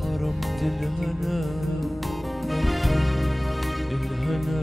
حرمت الهنا الهنا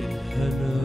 الهنا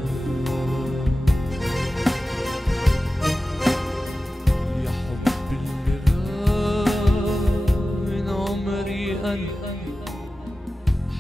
يا اللي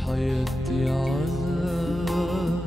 حياتي عذاب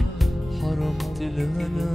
حرمت الهنا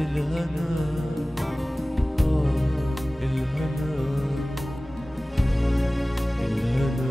إلهنا. آه إلهنا. إلهنا.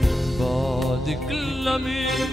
من بعدك لمين؟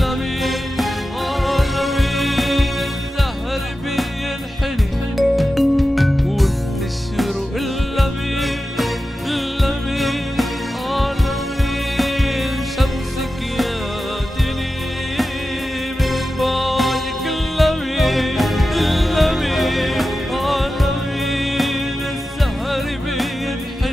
لمين؟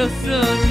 your son.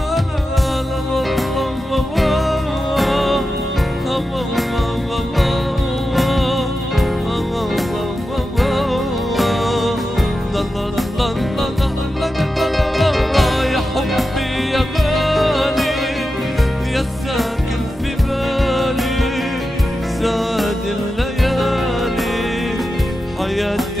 حياتي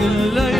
إلا